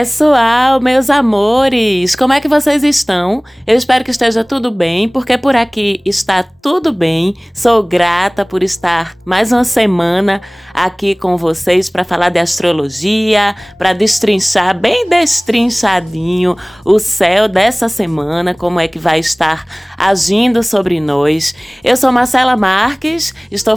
Pessoal, meus amores, como é que vocês estão? Eu espero que esteja tudo bem, porque por aqui está tudo bem. Sou grata por estar mais uma semana aqui com vocês para falar de astrologia, para destrinchar bem destrinchadinho o céu dessa semana, como é que vai estar agindo sobre nós. Eu sou Marcela Marques, estou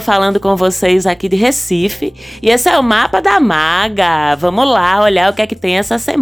falando com vocês aqui de Recife e esse é o mapa da maga. Vamos lá olhar o que é que tem essa semana.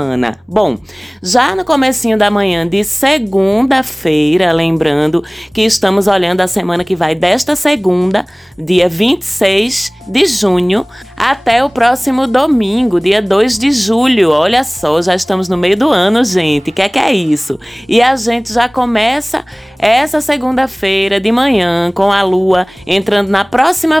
Bom, já no comecinho da manhã de segunda-feira, lembrando que estamos olhando a semana que vai desta segunda, dia 26 de junho, até o próximo domingo, dia 2 de julho. Olha só, já estamos no meio do ano, gente. O que é que é isso? E a gente já começa essa segunda-feira de manhã com a lua entrando na próxima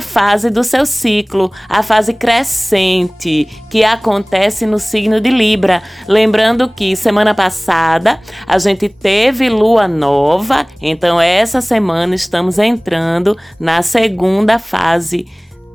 fase do seu ciclo, a fase crescente, que acontece no signo de Libra. Libra. Lembrando que semana passada a gente teve lua nova, então essa semana estamos entrando na segunda fase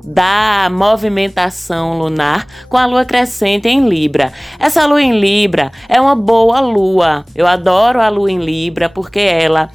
da movimentação lunar com a lua crescente em Libra. Essa lua em Libra é uma boa lua. Eu adoro a lua em Libra porque ela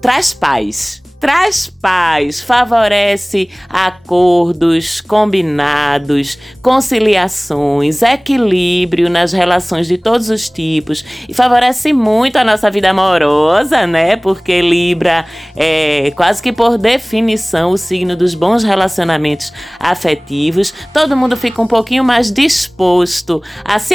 traz paz traz paz, favorece acordos combinados, conciliações, equilíbrio nas relações de todos os tipos e favorece muito a nossa vida amorosa, né? Porque Libra é quase que por definição o signo dos bons relacionamentos afetivos. Todo mundo fica um pouquinho mais disposto a se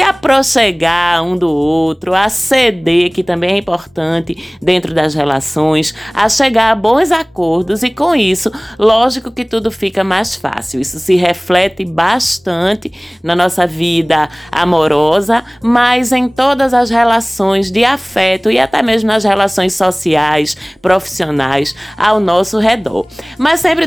aproxegar um do outro, a ceder, que também é importante dentro das relações, a chegar a bons acordos e com isso, lógico que tudo fica mais fácil. Isso se reflete bastante na nossa vida amorosa, mas em todas as relações de afeto e até mesmo nas relações sociais, profissionais ao nosso redor. Mas sempre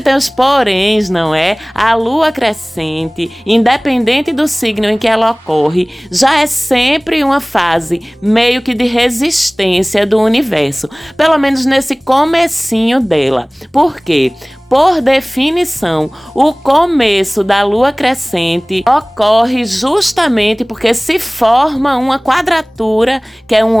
tem os poréns, não é? A lua crescente, independente do signo em que ela ocorre, já é sempre uma fase meio que de resistência do universo, pelo menos nesse comecinho dela dela. Por quê? Por definição, o começo da lua crescente ocorre justamente porque se forma uma quadratura, que é um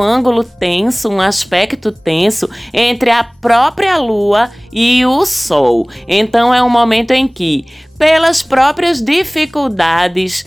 ângulo tenso, um aspecto tenso, entre a própria lua e o sol. Então é um momento em que, pelas próprias dificuldades,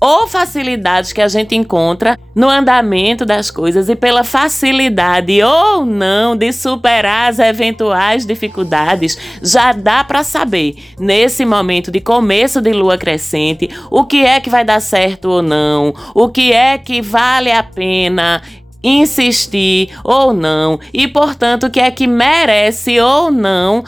ou facilidades que a gente encontra no andamento das coisas e pela facilidade ou não de superar as eventuais dificuldades, já dá para saber nesse momento de começo de lua crescente o que é que vai dar certo ou não, o que é que vale a pena insistir ou não e portanto o que é que merece ou não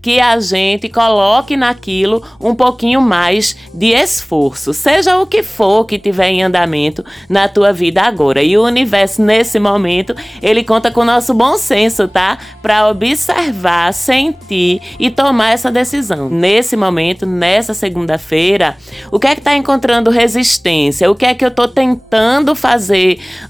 que a gente coloque naquilo um pouquinho mais de esforço, seja o que for que tiver em andamento na tua vida agora. E o universo nesse momento, ele conta com o nosso bom senso, tá? Para observar, sentir e tomar essa decisão. Nesse momento, nessa segunda-feira, o que é que tá encontrando resistência? O que é que eu tô tentando fazer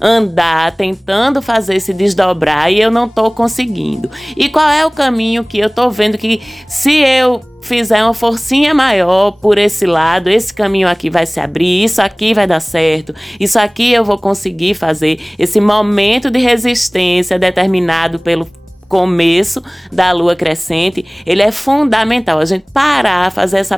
andar, tentando tentando fazer se desdobrar e eu não tô conseguindo. E qual é o caminho que eu tô vendo que se eu fizer uma forcinha maior por esse lado, esse caminho aqui vai se abrir, isso aqui vai dar certo, isso aqui eu vou conseguir fazer. Esse momento de resistência determinado pelo começo da lua crescente, ele é fundamental. A gente parar, fazer essa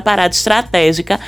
parada estratégica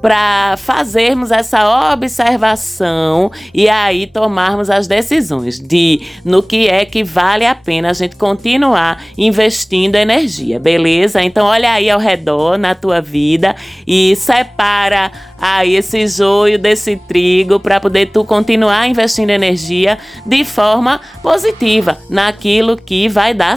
para fazermos essa observação e aí tomarmos as decisões de no que é que vale a pena a gente continuar investindo energia, beleza? Então olha aí ao redor na tua vida e separa aí esse joio desse trigo para poder tu continuar investindo energia de forma positiva naquilo que vai dar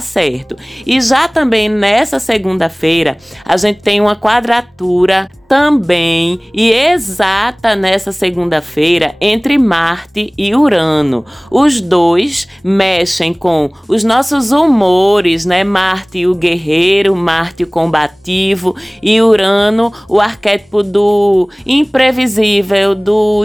certo. E já também nessa segunda-feira a gente tem uma quadratura também e exata nessa segunda-feira entre Marte e Urano. Os dois mexem com os nossos humores, né? Marte o guerreiro, Marte o combativo e Urano o arquétipo do imprevisível, do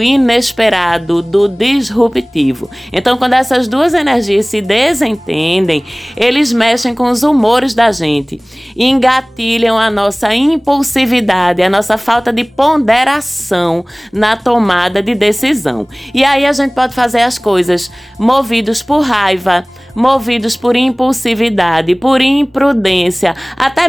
inesperado, do disruptivo. Então, quando essas duas energias se desentendem, eles mexem com os humores da gente, engatilham a nossa impulsividade, a nossa falta de ponderação na tomada de decisão. E aí a gente pode fazer as coisas movidos por raiva, movidos por impulsividade, por imprudência, até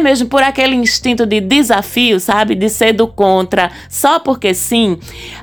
mesmo por aquele instinto de desafio, sabe? De ser do contra, só porque sim.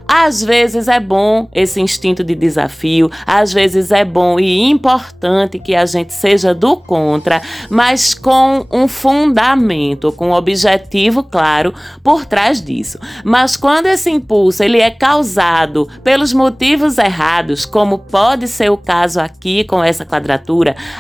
Às vezes é bom esse instinto de desafio, às vezes é bom e importante que a gente seja do contra, mas com um fundamento, com um objetivo claro por trás disso. Mas quando esse impulso ele é causado pelos motivos errados, como pode ser o caso aqui com essa quadratura,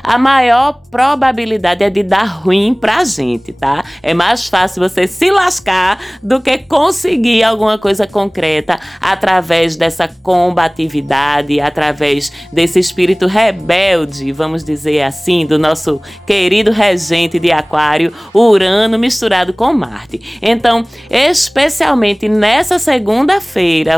a maior probabilidade é de dar ruim pra gente, tá? É mais fácil você se lascar do que conseguir alguma coisa concreta através dessa combatividade, através desse espírito rebelde, vamos dizer assim, do nosso querido regente de Aquário, Urano misturado com Marte. Então, especialmente nessa segunda-feira,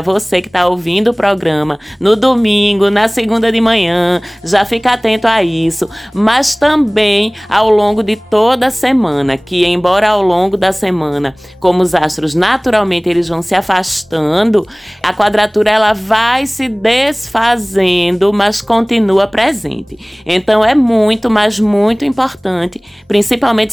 você que está ouvindo o programa, no domingo, na segunda de manhã, já fica atento a isso, mas também ao longo de toda a semana, que embora ao longo da semana, como os astros naturalmente eles vão se afastando, a quadratura ela vai se desfazendo, mas continua presente. Então é muito, mas muito importante, principalmente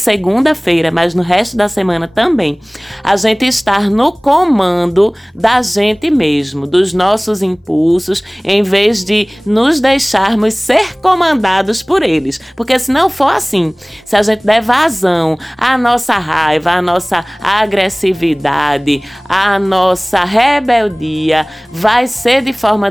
segunda-feira, mas no resto da semana também, a gente estar no comando da gente mesmo, dos nossos impulsos, em vez de nos deixarmos ser comandados por eles. Porque se não for assim, se a gente der vazão à nossa raiva, à nossa agressividade, à nossa rebeldia, vai ser de forma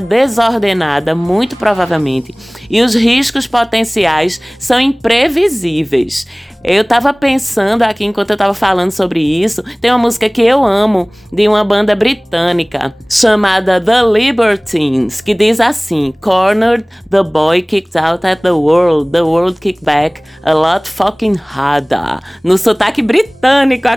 desordenada, muito provavelmente. E os riscos potenciais são imprevisíveis. Eu tava pensando aqui enquanto eu tava falando sobre isso. Tem uma música que eu amo de uma banda britânica chamada The Libertines, que diz assim: Cornered, the boy kicked out at the world, the world kicked back a lot fucking harder. No sotaque britânico, a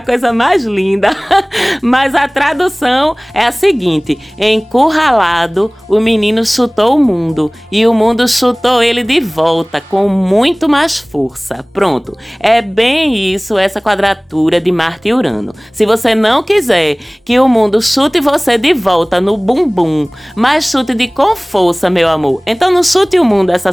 coisa mais linda. Mas a tradução é a seguinte: encurralado, o menino chutou o mundo e o mundo chutou ele de volta com muito mais força. Pronto. É é bem isso, essa quadratura de Marte e Urano. Se você não quiser que o mundo chute você de volta no bumbum, mas chute de com força, meu amor, então não chute o mundo essa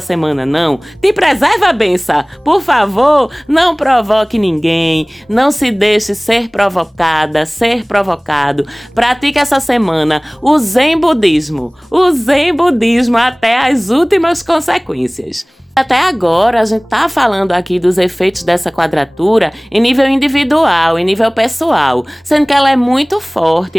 semana, não. Te preserva, benção. Por favor, não provoque ninguém. Não se deixe ser provocada, ser provocado. Pratique essa semana o Zen Budismo. O Zen Budismo até as últimas consequências. Até agora, a gente tá falando aqui dos efeitos dessa quadratura em nível individual, em nível pessoal, sendo que ela é muito forte,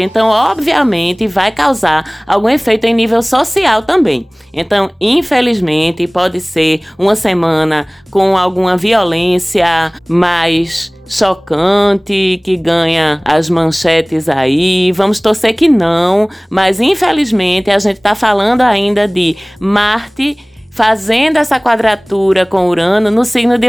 então, obviamente, vai causar algum efeito em nível social também. Então, infelizmente, pode ser uma semana com alguma violência mais chocante que ganha as manchetes aí. Vamos torcer que não, mas infelizmente a gente está falando ainda de Marte fazendo essa quadratura com Urano no signo de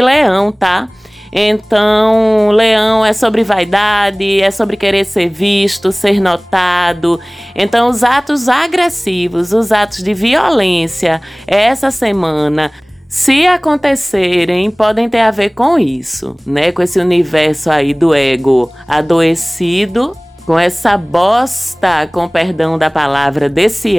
Leão, tá? Então, Leão é sobre vaidade, é sobre querer ser visto, ser notado. Então, os atos agressivos, os atos de violência essa semana, se acontecerem, podem ter a ver com isso, né? Com esse universo aí do ego adoecido com essa bosta, com perdão da palavra, desse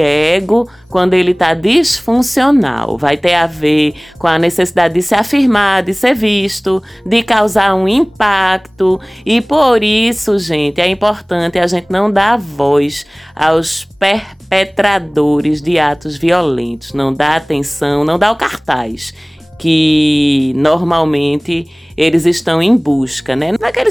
ego, quando ele está disfuncional. Vai ter a ver com a necessidade de se afirmar, de ser visto, de causar um impacto. E por isso, gente, é importante a gente não dar voz aos perpetradores de atos violentos, não dar atenção, não dar o cartaz que normalmente eles estão em busca, né? Naquele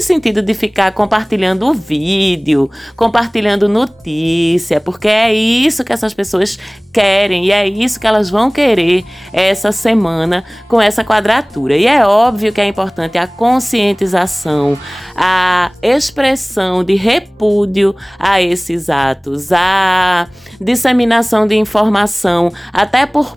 sentido de ficar compartilhando o vídeo, compartilhando notícia, porque é isso que essas pessoas querem e é isso que elas vão querer essa semana com essa quadratura. E é óbvio que é importante a conscientização, a expressão de repúdio a esses atos, a disseminação de informação, até por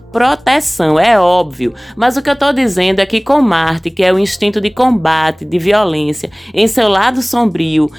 proteção, é óbvio. Mas o que eu estou dizendo é que com Marte, que é o instinto de combate, de violência, em seu lado sombrio,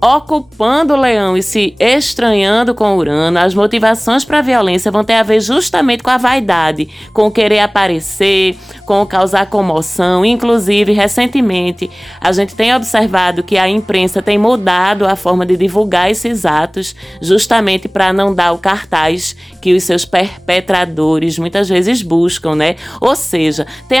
ocupando o leão e se estranhando com Urano, as motivações para a violência vão ter a ver justamente com a vaidade, com querer aparecer, com causar comoção. Inclusive, recentemente, a gente tem observado que a imprensa tem mudado a forma de divulgar esses atos, justamente para não dar o cartaz que os seus perpetradores muitas vezes buscam, né? Ou seja, tem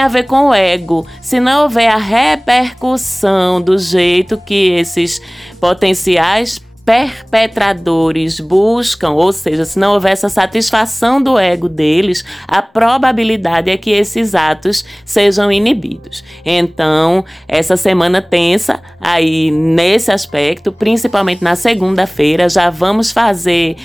a ver com o ego. Se não houver a repercussão do jeito que esses potenciais perpetradores buscam, ou seja, se não houver essa satisfação do ego deles, a probabilidade é que esses atos sejam inibidos. Então, essa semana tensa aí nesse aspecto, principalmente na segunda-feira, já vamos fazer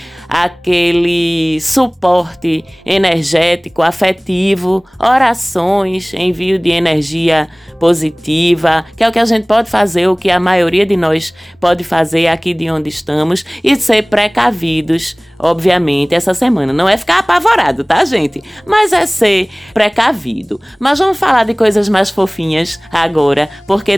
aquele suporte energético, afetivo, orações, envio de energia positiva, que é o que a gente pode fazer, o que a maioria de nós pode fazer aqui de onde estamos e ser precavidos, obviamente, essa semana. Não é ficar apavorado, tá, gente? Mas é ser precavido. Mas vamos falar de coisas mais fofinhas agora, porque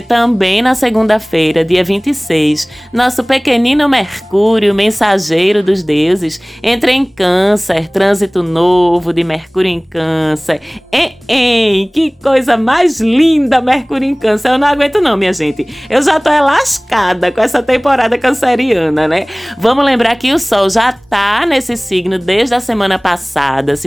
também na segunda-feira, dia 26, nosso pequenino Mercúrio, mensageiro dos deuses, entra em Câncer, trânsito novo de Mercúrio em Câncer. Hein, hein, que coisa mais linda, Mercúrio em Câncer. Eu não aguento não, minha gente. Eu já tô lascada com essa temporada canceriana, né? Vamos lembrar que o Sol já tá nesse signo desde a semana passada. Se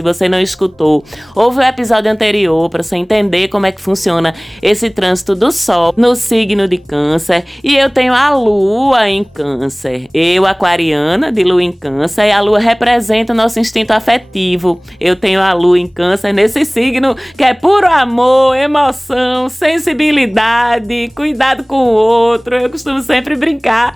você não escutou, ouve o episódio anterior para você entender como é que funciona esse trânsito do Sol no signo de Câncer. E eu tenho a Lua em Câncer. Eu, aquariana, de Lua em Câncer, e a Lua representa o nosso instinto afetivo. Eu tenho a Lua em Câncer nesse signo que é puro amor, emoção, sensibilidade, cuidado com o outro. Eu costumo sempre brincar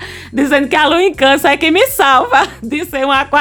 dizendo que a lua em câncer é que me salva de ser uma aquariana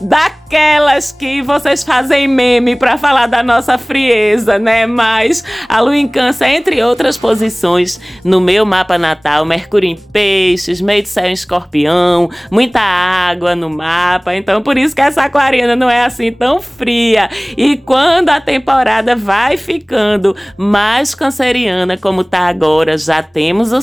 daquelas que vocês fazem meme para falar da nossa frieza, né? Mas a lua em câncer, entre outras posições no meu mapa natal, Mercúrio em peixes, meio de céu em escorpião, muita água no mapa. Então por isso que essa aquariana não é assim tão fria. E quando a temporada vai ficando mais canceriana como tá agora, já temos o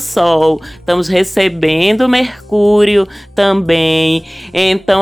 Sol, estamos recebendo Mercúrio também.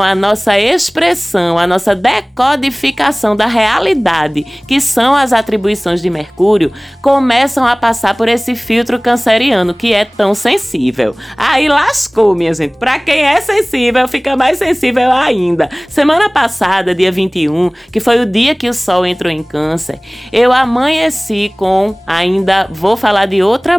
A nossa expressão, a nossa decodificação da realidade, que são as atribuições de Mercúrio, começam a passar por esse filtro canceriano que é tão sensível. Aí lascou, minha gente. Para quem é sensível, fica mais sensível ainda. Semana passada, dia 21, que foi o dia que o Sol entrou em Câncer, eu amanheci com ainda vou falar de outra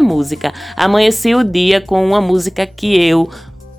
música. Amanheci o dia com uma música que eu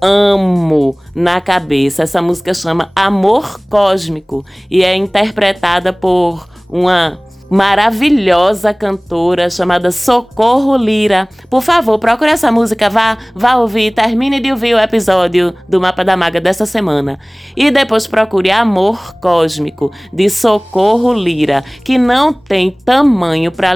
amo na cabeça. Essa música chama Amor Cósmico e é interpretada por uma maravilhosa cantora chamada Socorro Lira. Por favor, procure essa música, vá, vá ouvir, termine de ouvir o episódio do Mapa da Maga dessa semana. E depois procure Amor Cósmico, de Socorro Lira, que não tem tamanho para a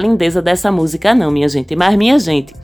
lindeza dessa música não, minha gente. Mas minha gente,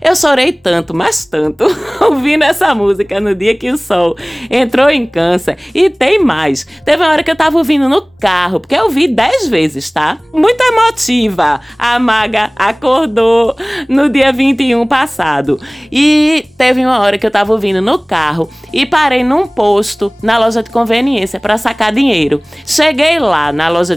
eu chorei tanto, mas tanto, ouvindo essa música no dia que o sol entrou em câncer. E tem mais. Teve uma hora que eu tava ouvindo no carro, porque eu vi dez vezes, tá? Muito emotiva. A maga acordou no dia 21 passado. E teve uma hora que eu tava ouvindo no carro e parei num posto na loja de conveniência para sacar dinheiro. Cheguei lá na loja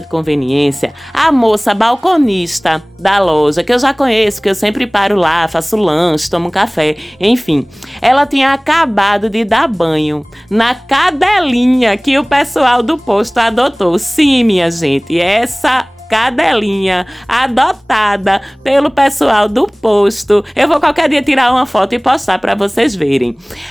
de conveniência, a moça balconista da loja, que eu já conheço, que eu sempre paro lá, faço lanche, tomo um café, enfim. Ela tinha acabado de dar banho na cadelinha que o pessoal do posto adotou. Sim, minha gente, essa cadelinha adotada pelo pessoal do posto. Eu vou qualquer dia tirar uma foto e postar para vocês verem.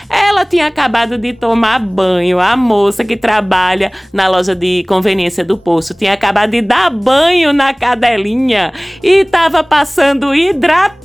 Ela tinha acabado de tomar banho. A moça que trabalha na loja de conveniência do posto tinha acabado de dar banho na cadelinha e estava passando hidratante,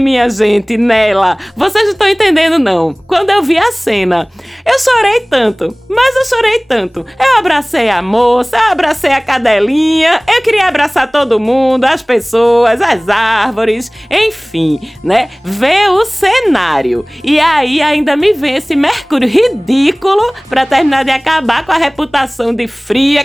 minha gente, nela. Vocês não estão entendendo não. Quando eu vi a cena, eu chorei tanto, mas eu chorei tanto. Eu abracei a moça, eu abracei a cadelinha, eu queria abraçar todo mundo, as pessoas, as árvores, enfim, né? Ver o cenário. E aí ainda me vem esse Mercúrio ridículo para terminar de acabar com a reputação de fria,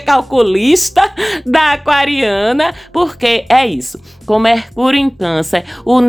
calculista da aquariana, porque é isso. Com Mercúrio em Câncer, o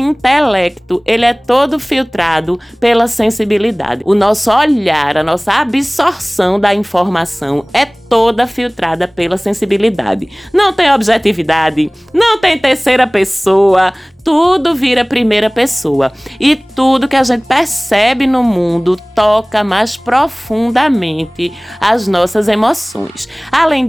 intelecto, ele é todo filtrado pela sensibilidade. O nosso olhar, a nossa absorção da informação é toda filtrada pela sensibilidade. Não tem objetividade, não tem terceira pessoa, tudo vira primeira pessoa. E tudo que a gente percebe no mundo toca mais profundamente as nossas emoções. Além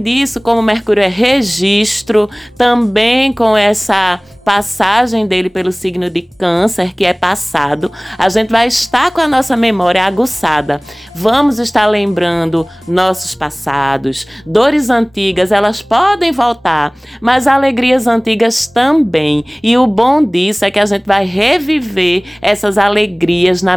disso, como Mercúrio é registro, também com essa passagem dele pelo signo de Câncer, que é passado, a gente vai estar com a nossa memória aguçada. Vamos estar lembrando nossos passados, dores antigas, elas podem voltar, mas alegrias antigas também. E o bom disso é que a gente vai reviver essas alegrias na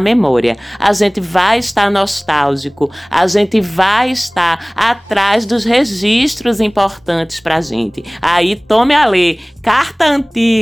memória. A gente vai estar nostálgico, a gente vai estar atrás dos registros importantes pra gente. Aí tome a ler carta antiga,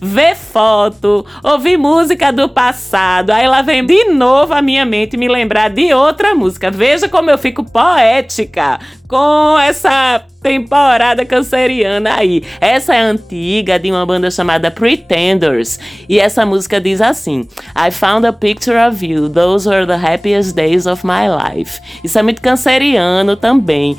ver foto, ouvir música do passado. Aí lá vem de novo a minha mente me lembrar de outra música. Veja como eu fico poética com essa temporada canceriana aí. Essa é antiga, de uma banda chamada Pretenders. E essa música diz assim: I found a picture of you, those were the happiest days of my life. Isso é muito canceriano também.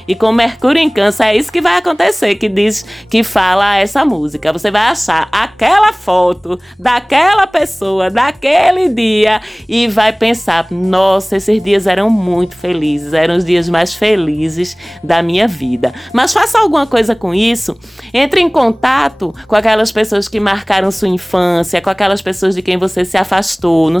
E com Mercúrio em Câncer, é isso que vai acontecer, que diz que fala essa música. Você vai achar aquela foto daquela pessoa, daquele dia, e vai pensar: nossa, esses dias eram muito felizes, eram os dias mais felizes da minha vida. Mas faça alguma coisa com isso. Entre em contato com aquelas pessoas que marcaram sua infância, com aquelas pessoas de quem você se afastou, não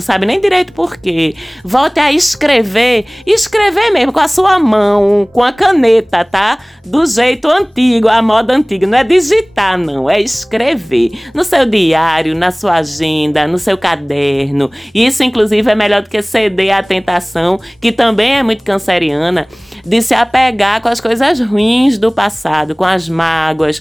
sabe nem direito por quê. Volte a escrever, escrever mesmo com a sua mão, com a caneta, tá? Do jeito antigo, a moda antiga. Não é digitar, não, é escrever. No seu diário, na sua agenda, no seu caderno. Isso, inclusive, é melhor do que ceder à tentação, que também é muito canceriana de se apegar com as coisas ruins do passado, com as mágoas,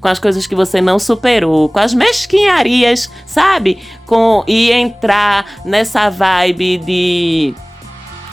com as coisas que você não superou, com as mesquinharias, sabe? Com e entrar nessa vibe de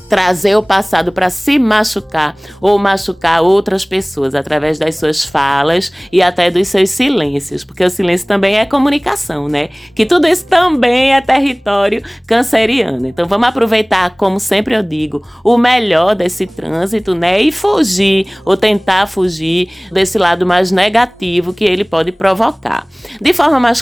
trazer o passado para se machucar ou machucar outras pessoas através das suas falas e até dos seus silêncios, porque o silêncio também é comunicação, né? Que tudo isso também é território canceriano. Então vamos aproveitar, como sempre eu digo, o melhor desse trânsito, né? E fugir ou tentar fugir desse lado mais negativo que ele pode provocar. De forma mais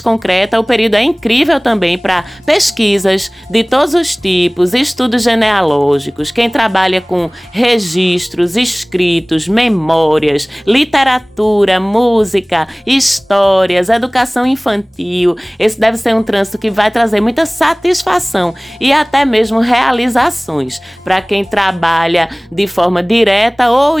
concreta, o período é incrível também para pesquisas de todos os tipos, estudos genealógicos quem trabalha com registros, escritos, memórias, literatura, música, histórias, educação infantil. Esse deve ser um trânsito que vai trazer muita satisfação e até mesmo realizações para quem trabalha de forma direta ou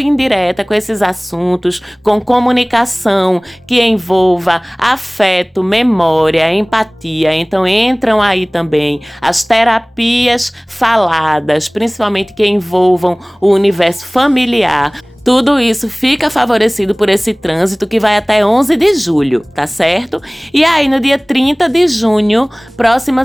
indireta com esses assuntos, com comunicação que envolva afeto, memória, empatia. Então entram aí também as terapias faladas, principalmente principalmente que envolvam o universo familiar, tudo isso fica favorecido por esse trânsito que vai até 11 de julho, tá certo? E aí, no dia 30 de junho, próxima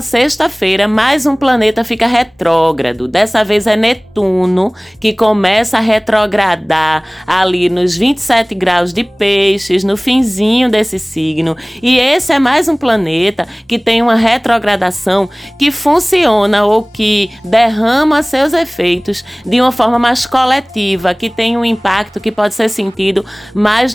sexta-feira, mais um planeta fica retrógrado. Dessa vez é Netuno, que começa a retrogradar ali nos 27 graus de peixes, no finzinho desse signo. E esse é mais um planeta que tem uma retrogradação que funciona ou que derrama seus efeitos de uma forma mais coletiva, que tem um impacto impacto que pode ser sentido mais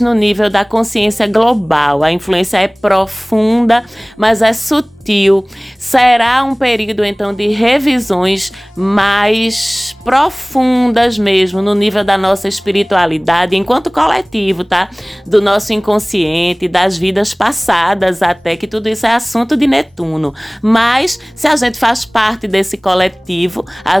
no nível da consciência global. A influência é profunda, mas é sutil. Será um período então de revisões mais profundas mesmo no nível da nossa espiritualidade enquanto coletivo, tá? Do nosso inconsciente, das vidas passadas, até que tudo isso é assunto de Netuno. Mas se a gente faz parte desse coletivo, a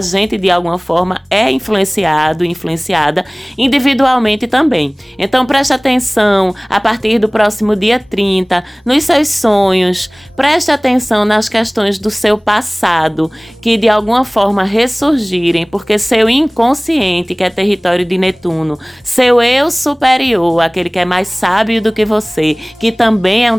gente de alguma forma é influenciado, influenciada individualmente individualmente também. Então preste atenção a partir do próximo dia 30 nos seus sonhos. Preste atenção nas questões do seu passado que de alguma forma ressurgirem, porque seu inconsciente, que é território de Netuno, seu eu superior, aquele que é mais sábio do que você, que também é um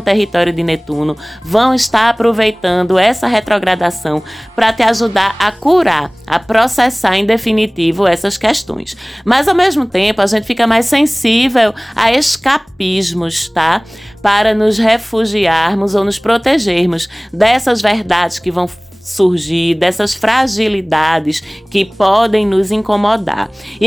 território de Netuno, vão estar aproveitando essa retrogradação para te ajudar a curar, a processar em definitivo essas questões. Mas ao mesmo tempo, tempo a gente fica mais sensível a escapismos, tá? Para nos refugiarmos ou nos protegermos dessas verdades que vão surgir, dessas fragilidades que podem nos incomodar. E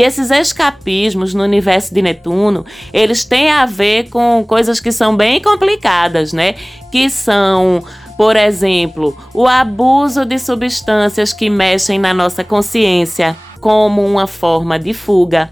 esses escapismos no universo de Netuno, eles têm a ver com coisas que são bem complicadas, né? Que são por exemplo, o abuso de substâncias que mexem na nossa consciência como uma forma de fuga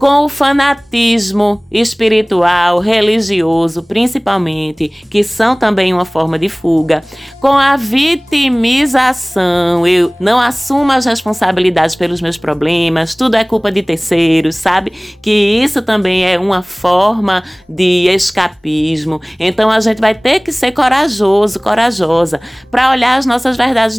com o fanatismo espiritual, religioso, principalmente, que são também uma forma de fuga, com a vitimização, eu não assumo as responsabilidades pelos meus problemas, tudo é culpa de terceiros, sabe? Que isso também é uma forma de escapismo. Então a gente vai ter que ser corajoso, corajosa, para olhar as nossas verdades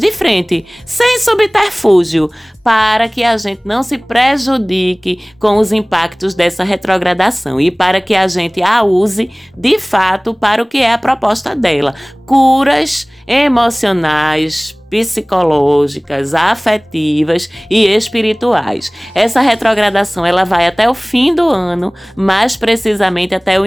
de frente, sem subterfúgio, para que a gente não se prejudique com os impactos dessa retrogradação e para que a gente a use de fato para o que é a proposta dela: curas emocionais, psicológicas, afetivas e espirituais. Essa retrogradação ela vai até o fim do ano, mais precisamente até o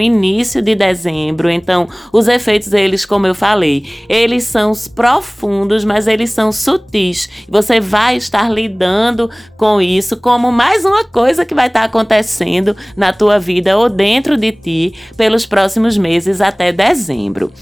início de dezembro. Então, os efeitos eles, como eu falei, eles são profundos, mas eles são sutis. Você vai estar lidando com isso como mais uma coisa que vai estar acontecendo na tua vida ou dentro de ti pelos próximos meses até dezembro.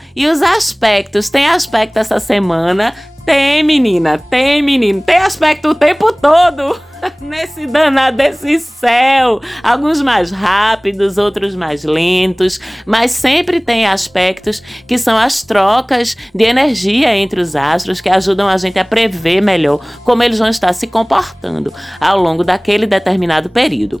E os aspectos? Tem aspecto essa semana. Tem, menina, tem, menino. Tem aspecto o tempo todo nesse danado desse céu. Alguns mais rápidos, outros mais lentos, mas sempre tem aspectos que são as trocas de energia entre os astros que ajudam a gente a prever melhor como eles vão estar se comportando ao longo daquele determinado período.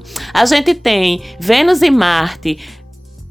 A gente tem Vênus e Marte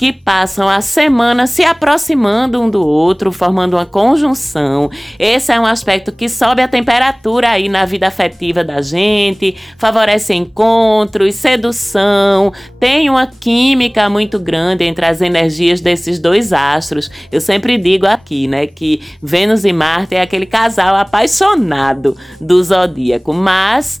que passam a semana se aproximando um do outro, formando uma conjunção. Esse é um aspecto que sobe a temperatura aí na vida afetiva da gente, favorece encontros, sedução, tem uma química muito grande entre as energias desses dois astros. Eu sempre digo aqui, né, que Vênus e Marte é aquele casal apaixonado do zodíaco, mas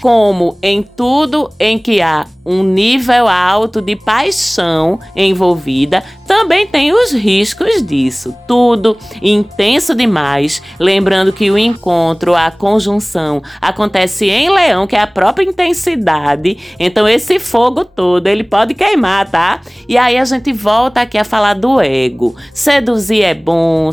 como em tudo em que há um nível alto de paixão envolvida, também tem os riscos disso. Tudo intenso demais. Lembrando que o encontro, a conjunção, acontece em Leão, que é a própria intensidade. Então, esse fogo todo, ele pode queimar, tá? E aí a gente volta aqui a falar do ego. Seduzir é bom,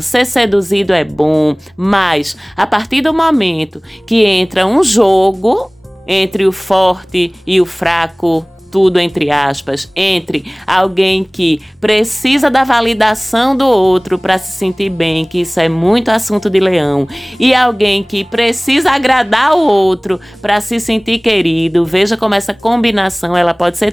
ser seduzido é bom, mas a partir do momento que entra um jogo entre o forte e o fraco, tudo entre aspas, entre alguém que precisa da validação do outro para se sentir bem, que isso é muito assunto de leão, e alguém que precisa agradar o outro para se sentir querido. Veja como essa combinação ela pode ser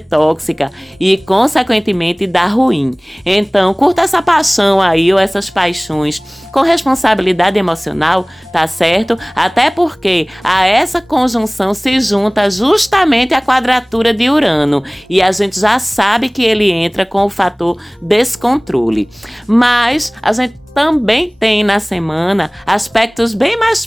tóxica e consequentemente dar ruim. Então, curta essa paixão aí ou essas paixões com responsabilidade emocional, tá certo? Até porque a essa conjunção se junta justamente a quadratura de Urano e a gente já sabe que ele entra com o fator descontrole. Mas a gente também tem na semana aspectos bem mais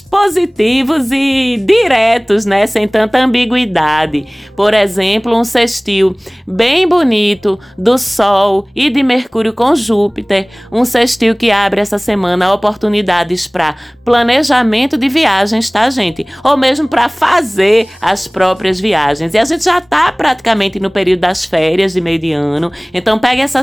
positivos e diretos, né, sem tanta ambiguidade. Por exemplo, um sextil bem bonito do Sol e de Mercúrio com Júpiter, um sextil que abre essa semana oportunidades para planejamento de viagens, tá, gente? Ou mesmo para fazer as próprias viagens. E a gente já tá praticamente no período das férias de meio de ano, então pegue essa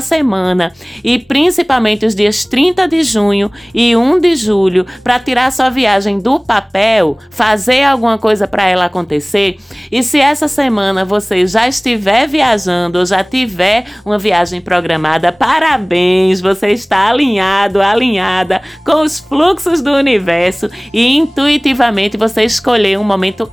semana e principalmente os dias 30 de junho e 1 de julho para tirar sua viagem do papel, fazer alguma coisa para ela acontecer. E se essa semana você já estiver viajando ou já tiver uma viagem programada, parabéns, você está alinhado, alinhada com os fluxos do universo e intuitivamente você escolheu um momento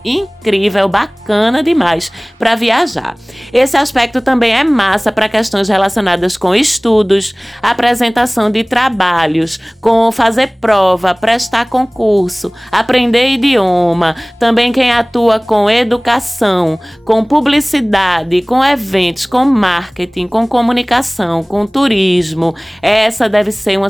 incrível, bacana demais para viajar. Esse aspecto também é massa para questões relacionadas com estudos, apresentação de trabalhos, com fazer prova, prestar concurso, aprender idioma, também quem atua com educação, com publicidade, com eventos, com marketing, com comunicação, com turismo. Essa deve ser uma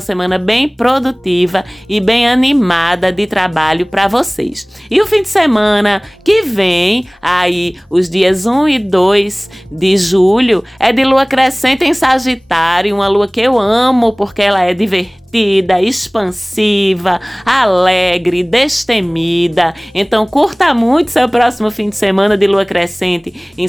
semana bem produtiva e bem animada de trabalho para vocês. E o fim de semana que vem, aí os dias 1 e 2 de julho, é de lua crescente em Sagitário, uma lua que eu amo porque ela é divertida divertida, expansiva, alegre, destemida. Então curta muito seu próximo fim de semana de lua crescente em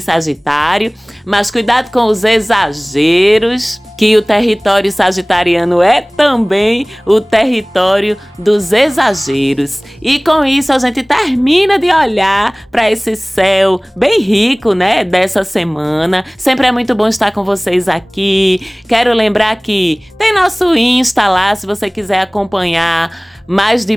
Sagitário, mas cuidado com os exageros que o território sagitariano é também o território dos exageros. E com isso a gente termina de olhar para esse céu bem rico, né, dessa semana. Sempre é muito bom estar com vocês aqui. Quero lembrar que tem nosso Insta lá se você quiser acompanhar mais de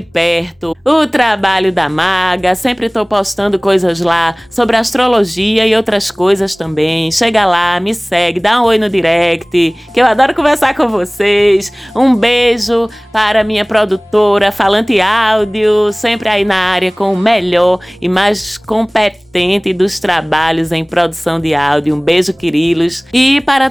perto o trabalho da maga. Sempre estou postando coisas lá sobre astrologia e outras coisas também. Chega lá, me segue, dá um oi no direct, que eu adoro conversar com vocês. Um beijo para minha produtora Falante Áudio, sempre aí na área com o melhor e mais competente dos trabalhos em produção de áudio. Um beijo, Quirilos. E para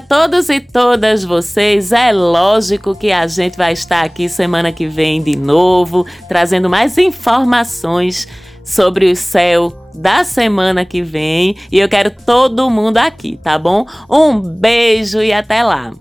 todos e todas vocês, é lógico que a gente vai estar aqui semana que vem de novo novo, trazendo mais informações sobre o céu da semana que vem. E eu quero todo mundo aqui, tá bom? Um beijo e até lá!